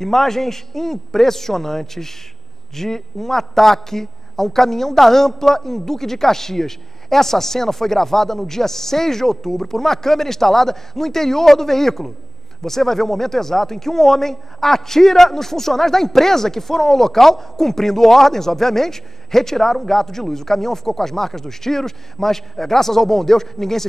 Imagens impressionantes de um ataque a um caminhão da Ampla em Duque de Caxias. Essa cena foi gravada no dia 6 de outubro por uma câmera instalada no interior do veículo. Você vai ver o momento exato em que um homem atira nos funcionários da empresa que foram ao local, cumprindo ordens, obviamente, retirar um gato de luz. O caminhão ficou com as marcas dos tiros, mas eh, graças ao bom Deus, ninguém se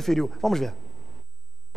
feriu. Vamos ver.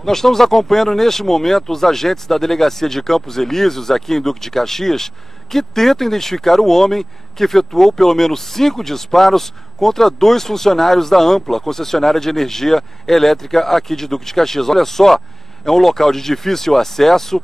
Nós estamos acompanhando neste momento os agentes da delegacia de Campos Elíseos, aqui em Duque de Caxias, que tentam identificar o homem que efetuou pelo menos cinco disparos contra dois funcionários da Ampla, concessionária de energia elétrica aqui de Duque de Caxias. Olha só, é um local de difícil acesso,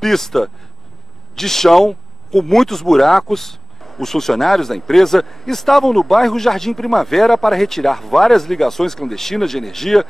pista de chão, com muitos buracos. Os funcionários da empresa estavam no bairro Jardim Primavera para retirar várias ligações clandestinas de energia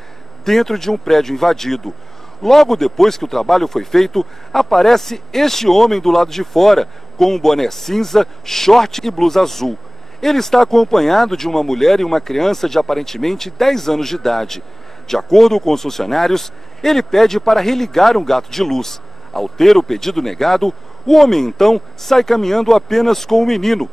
dentro de um prédio invadido. Logo depois que o trabalho foi feito, aparece este homem do lado de fora, com um boné cinza, short e blusa azul. Ele está acompanhado de uma mulher e uma criança de aparentemente 10 anos de idade. De acordo com os funcionários, ele pede para religar um gato de luz. Ao ter o pedido negado, o homem então sai caminhando apenas com o menino,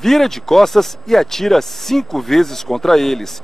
vira de costas e atira cinco vezes contra eles.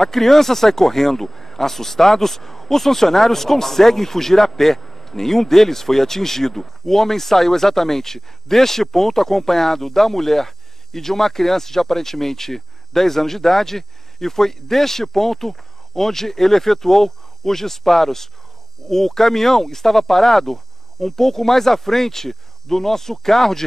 A criança sai correndo. Assustados, os funcionários conseguem fugir a pé. Nenhum deles foi atingido. O homem saiu exatamente deste ponto, acompanhado da mulher e de uma criança de aparentemente 10 anos de idade, e foi deste ponto onde ele efetuou os disparos. O caminhão estava parado um pouco mais à frente do nosso carro de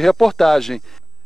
reportagem.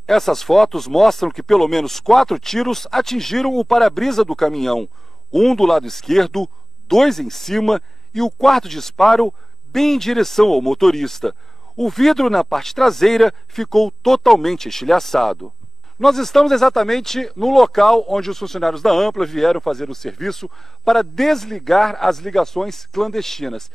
Essas fotos mostram que pelo menos quatro tiros atingiram o para-brisa do caminhão. Um do lado esquerdo, dois em cima e o quarto disparo bem em direção ao motorista. O vidro na parte traseira ficou totalmente estilhaçado. Nós estamos exatamente no local onde os funcionários da Ampla vieram fazer o serviço para desligar as ligações clandestinas.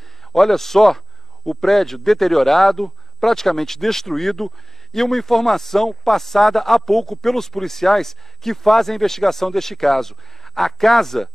Olha só o prédio deteriorado, praticamente destruído e uma informação passada há pouco pelos policiais que fazem a investigação deste caso. A casa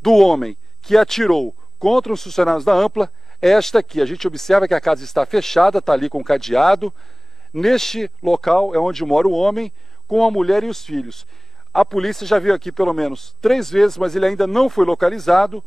do homem que atirou contra os funcionários da Ampla é esta aqui. A gente observa que a casa está fechada, está ali com cadeado. Neste local é onde mora o homem com a mulher e os filhos. A polícia já veio aqui pelo menos três vezes, mas ele ainda não foi localizado.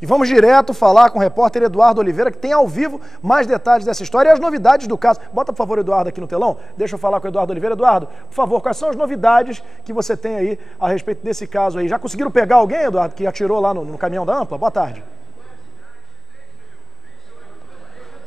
E vamos direto falar com o repórter Eduardo Oliveira, que tem ao vivo mais detalhes dessa história e as novidades do caso. Bota, por favor, Eduardo aqui no telão. Deixa eu falar com o Eduardo Oliveira. Eduardo, por favor, quais são as novidades que você tem aí a respeito desse caso aí? Já conseguiram pegar alguém, Eduardo, que atirou lá no, no caminhão da Ampla? Boa tarde.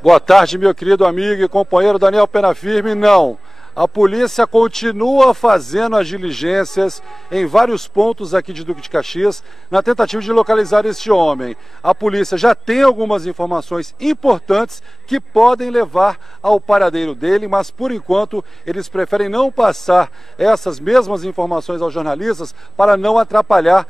Boa tarde, meu querido amigo e companheiro Daniel Penafirme. Não. A polícia continua fazendo as diligências em vários pontos aqui de Duque de Caxias na tentativa de localizar este homem. A polícia já tem algumas informações importantes que podem levar ao paradeiro dele, mas por enquanto eles preferem não passar essas mesmas informações aos jornalistas para não atrapalhar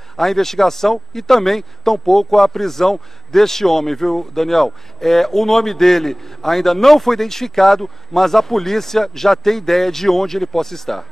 a investigação e também tampouco a prisão deste homem, viu, Daniel? É, o nome dele ainda não foi identificado, mas a polícia já tem ideia ideia de onde ele possa estar.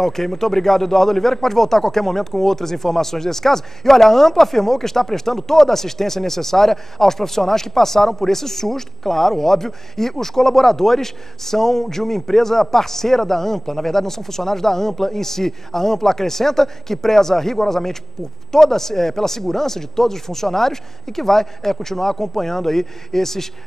Tá ok, muito obrigado, Eduardo Oliveira, que pode voltar a qualquer momento com outras informações desse caso. E olha, a Ampla afirmou que está prestando toda a assistência necessária aos profissionais que passaram por esse susto, claro, óbvio, e os colaboradores são de uma empresa parceira da Ampla, na verdade não são funcionários da Ampla em si. A Ampla acrescenta que preza rigorosamente por toda, é, pela segurança de todos os funcionários e que vai é, continuar acompanhando aí esses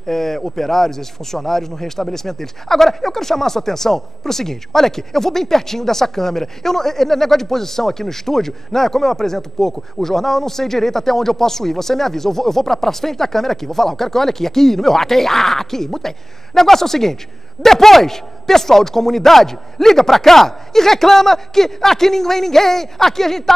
é, operários, esses funcionários no restabelecimento deles. Agora, eu quero chamar a sua atenção para o seguinte, olha aqui, eu vou bem pertinho dessa câmera câmera. Eu não, é, é negócio de posição aqui no estúdio, né? Como eu apresento pouco o jornal, eu não sei direito até onde eu posso ir. Você me avisa. Eu vou, eu vou para frente da câmera aqui. Vou falar, eu quero que olhe aqui, aqui, no meu aqui, ah, aqui. Muito bem. Negócio é o seguinte: depois, pessoal de comunidade liga para cá e reclama que aqui não vem ninguém, aqui a gente está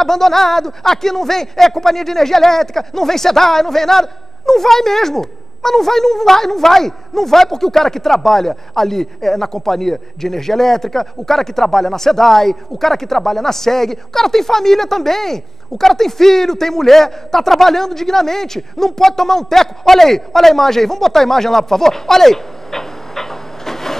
abandonado, aqui não vem é, companhia de energia elétrica, não vem SEDAI, não vem nada. Não vai mesmo. Mas não vai, não vai, não vai. Não vai porque o cara que trabalha ali é, na companhia de energia elétrica, o cara que trabalha na SEDAI, o cara que trabalha na SEG, o cara tem família também. O cara tem filho, tem mulher, está trabalhando dignamente. Não pode tomar um teco. Olha aí, olha a imagem aí. Vamos botar a imagem lá, por favor. Olha aí.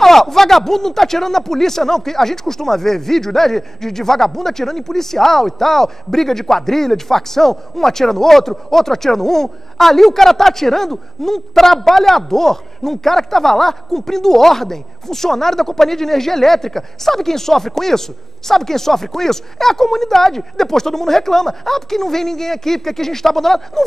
Olha lá, o vagabundo não tá atirando na polícia, não, porque a gente costuma ver vídeo, né, de, de, vagabundo atirando em policial e tal, briga de quadrilha, de facção, um atira no outro, outro atira no um. Ali o cara tá atirando num trabalhador, num cara que tava lá cumprindo ordem, funcionário da companhia de energia elétrica. Sabe quem sofre com isso? Sabe quem sofre com isso? É a comunidade. Depois todo mundo reclama. Ah, porque não vem ninguém aqui, porque aqui a gente está abandonado. Não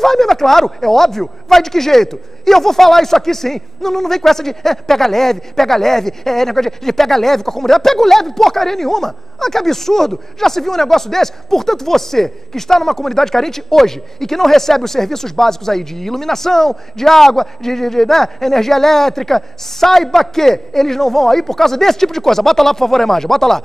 vai mesmo, é claro, é óbvio. Vai de que jeito? E eu vou falar isso aqui sim. Não, não, não vem com essa de é, pega leve, pega leve, é, negócio de, de pega leve com a comunidade. Pega leve, porcaria nenhuma. Ah, que absurdo. Já se viu um negócio desse? Portanto, você que está numa comunidade carente hoje e que não recebe os serviços básicos aí de iluminação, de água, de, de, de né, energia elétrica, saiba que eles não vão aí por causa desse tipo de coisa. Bota lá, por favor, a imagem. Bota lá.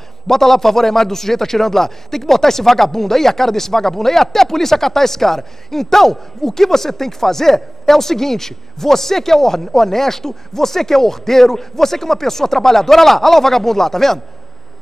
Bota lá, por favor, a imagem do sujeito atirando lá. Tem que botar esse vagabundo aí, a cara desse vagabundo aí, até a polícia catar esse cara. Então, o que você tem que fazer é o seguinte: você que é honesto, você que é ordeiro, você que é uma pessoa trabalhadora, olha lá, olha lá o vagabundo lá, tá vendo?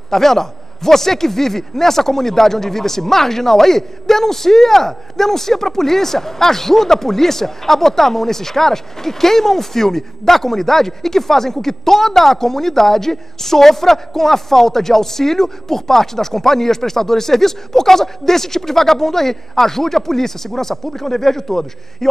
Tá vendo? Você que vive nessa comunidade onde vive esse marginal aí, denuncia, denuncia para a polícia, ajuda a polícia a botar a mão nesses caras que queimam o filme da comunidade e que fazem com que toda a comunidade sofra com a falta de auxílio por parte das companhias prestadoras de serviço por causa desse tipo de vagabundo aí. Ajude a polícia, segurança pública é um dever de todos. E